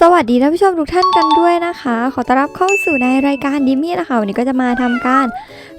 สวัสดีท่านผู้ชมทุกท่านกันด้วยนะคะ ขอต้อนรับเข้าสู่ในรายการดิมี่นะคะ วันนี้ก็จะมาทำการ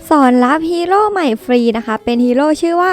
สอนรับฮีโร่ใหม่ฟรีนะคะ เป็นฮีโร่ชื่อว่า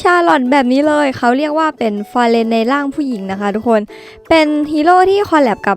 ชาลอตแบบนี้เลย เขาเรียกว่าเป็นฟอร์เรนในร่างผู้หญิงนะคะทุกคน เป็นฮีโร่ที่คอลแลบกับ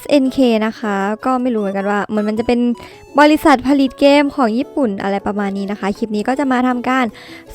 SNK นะคะ ก็ไม่รู้เหมือนกันว่าเหมือนมันจะเป็นบริษัทผลิตเกมของญี่ปุ่นอะไรประมาณนี้นะคะ คลิปนี้ก็จะมาทำการ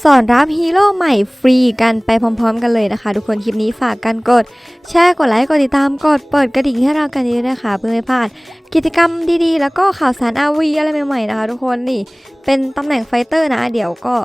สอนรับฮีโร่ใหม่ฟรีกันไปพร้อมๆ กันเลยนะคะ ทุกคนคลิปนี้ฝากกันกด แชร์กดไลค์กดติดตามกดเปิดกระดิ่งให้เรากันเยอะๆนะคะ เพื่อไม่พลาดกิจกรรมดีๆ แล้วก็ข่าวสารอาวีอะไรใหม่ๆนะคะทุกคนนี่เป็นตำแหน่งไฟเตอร์นะ เดี๋ยวก็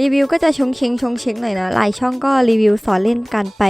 รีวิวก็จะชงเชงชงเชงหน่อยนะหลายช่องก็รีวิวสอนเล่นกันไป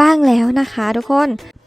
บ้างแล้วนะคะ ทุกคน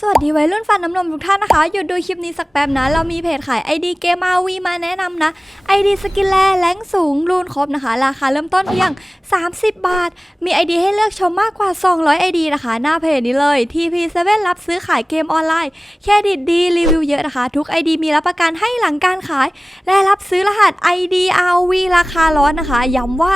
สวัสดีวัยรุ่นฟันน้ำนมทุกท่านนะคะ หยุดดูคลิปนี้สักแป๊บนะ เรามีเพจขาย ID เกมาวีมาแนะนำนะ ID สกินแลแรงสูงรูนครบนะคะ ราคาเริ่มต้นเพียง 30 บาท มี ID ให้เลือกชมมากกว่า 200 ID นะคะ หน้าเพจนี้เลย TP7 รับซื้อขายเกมออนไลน์ เครดิตดีรีวิวเยอะนะคะ ทุก ID มีรับประกันให้หลังการขาย และรับซื้อรหัส ID RV ราคาร้อนนะคะ ย้ำว่า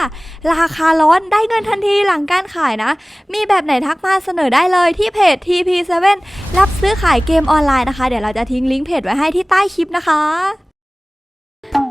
ราคาร้อนได้เงินทันทีหลังการขายนะ มีแบบไหนทักมาเสนอได้เลยที่เพจ TP7 รับซื้อขายเกมออนไลน์นะคะ เดี๋ยวเราจะทิ้งลิงก์เพจไว้ให้ที่ใต้คลิปนะคะ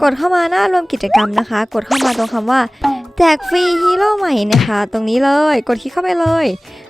กดเข้ามาหน้ารวมกิจกรรมนะคะ กดเข้ามาตรงคำว่าแจกฟรีฮีโร่ใหม่นะคะ ตรงนี้เลยกดคลิกเข้าไปเลย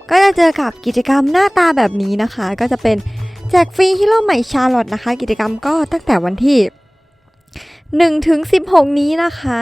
ก็จะเจอกับกิจกรรมหน้าตาแบบนี้นะคะ ก็จะเป็นแจกฟรีฮีโร่ใหม่ชาร์ลอตนะคะ กิจกรรมก็ตั้งแต่วันที่ 1ถึง16 นี้นะคะ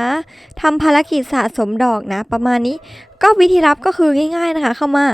ทำภารกิจสะสมดอกนะ ประมาณนี้ก็วิธีรับก็คือง่ายๆนะคะ เข้ามา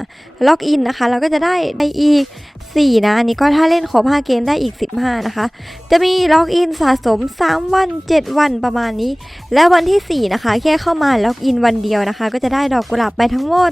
ล็อกอินนะคะเราก็จะได้ได้อีก 4 นะอันนี้ก็ถ้าเล่นครบ5เกมได้อีก 15 นะคะ จะมีล็อกอินสะสม 3 วัน 7 วันประมาณนี้ และวันที่ 4 นะคะ แค่เข้ามาล็อกอินวันเดียวนะคะ ก็จะได้ดอกกุหลาบไปทั้งหมด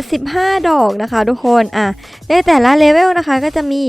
75 ดอกนะคะ ทุกคนอะในแต่ละเลเวลนะคะก็จะมี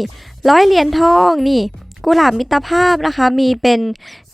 ร้อยเหรียญทองนี่ กุหลาบมิตรภาพนะคะ มีเป็น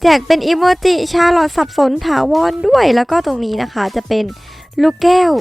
แจกเป็นอิโมจิชาลอตสับสนถาวรด้วย แล้วก็ตรงนี้นะคะจะเป็นลูกแก้ว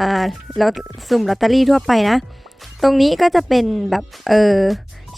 อ่าแล้วสุ่มลอตเตอรี่ทั่วไปนะ ตรงนี้ก็จะเป็นแบบเออ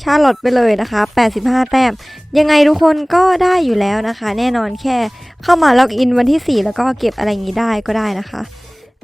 ชาลอตไปเลยนะคะ 85 แต้ม ยังไงทุกคนก็ได้อยู่แล้วนะคะ แน่นอนแค่เข้ามาล็อกอินวันที่ 4 แล้วก็เก็บอะไรอย่างนี้ได้ก็ได้นะคะ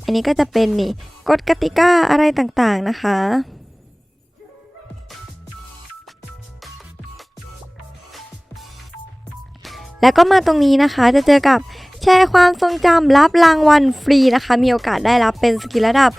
อันนี้ก็จะเป็นนี่กฎกติกาอะไรต่างๆนะคะ แล้วก็มาตรงนี้นะคะจะเจอกับแชร์ความทรงจำรับรางวัลฟรีนะคะ มีโอกาสได้รับเป็นสกิลระดับ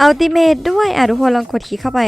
อัลติเม e ด้วยอะทุกคนลองกดคลิกเข้าไป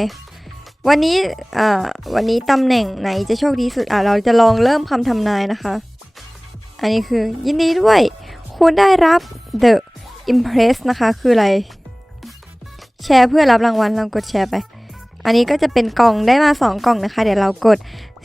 วันนี้อ่าวันนี้ตำแหน่งไหนจะโชคดีสุดอะเราจะลองเริ่มคำทำนายนะคะ อันนี้คือยินดีด้วย คุณได้รับ The Impress นะคะคืออะไร แชร์เพื่อรับรางวัลลองกดแชร์ไป อันนี้ก็จะเป็นกล่องได้มา 2 กล่องนะคะ เดี๋ยวเรากด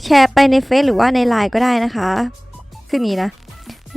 แชร์ไปในเฟซหรือว่าในไลน์ก็ได้นะคะ ขึ้นนี้นะ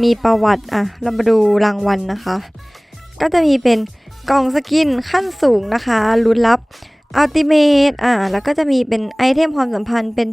มีประวัติอะ เรามาดูรางวัลนะคะ ก็จะมีเป็นกล่องสกินขั้นสูงนะคะลุ้นรับอัลติเมทอะแล้วก็จะมีเป็นไอเทมความสัมพันธ์เป็น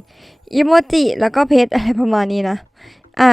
อิโมจิแล้วก็เพชรอะไรประมาณนี้นะ อ่า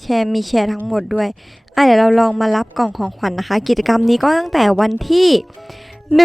แชร์มีแชร์ทั้งหมดด้วย อะเดี๋ยวเราลองมารับกล่องของขวัญนนะคะ กิจกรรมนี้ก็ตั้งแต่วันที่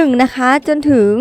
1 นะคะ จนถึง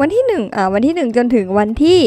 วันที่ 1 อ่า วันที่ 1 จนถึงวันที่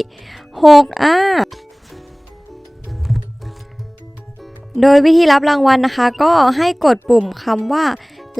6 อ่า โดยวิธีรับรางวัลนะคะ ก็ให้กดปุ่มคำว่า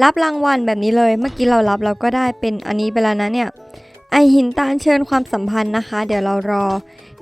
รับรางวัลแบบนี้เลย เมื่อกี้เรารับเราก็ได้เป็นอันนี้ไปแล้วนะเนี่ยไอหินตาลเชิญความสัมพันธ์นะคะ เดี๋ยวเรารอ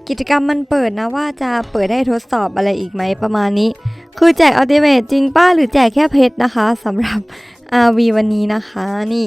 กิจกรรมมันเปิดนะว่าจะเปิดให้ทดสอบอะไรอีกไหมประมาณนี้ คือแจกอัลติเมทจริงป้าหรือแจกแค่เพชรนะคะสำหรับ RV วันนี้นะคะนี่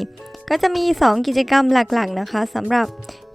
ก็จะมี 2 กิจกรรมหลักๆนะคะสำหรับ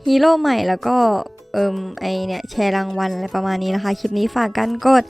ฮีโร่ใหม่แล้วก็ เอิมไอเนี่ยแชร์รางวัลอะไรประมาณนี้นะคะ คลิปนี้ฝากกันกด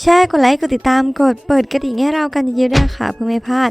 แชร์กดไลค์กดติดตามกดเปิดกระดิ่งให้เรากันเยอะๆด้วยค่ะ เพื่อไม่พลาด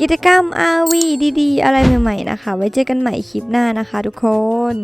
กิจกรรมอาวีดีๆ อะไรใหม่ๆนะคะ ไว้เจอกันใหม่คลิปหน้านะคะ ทุกคน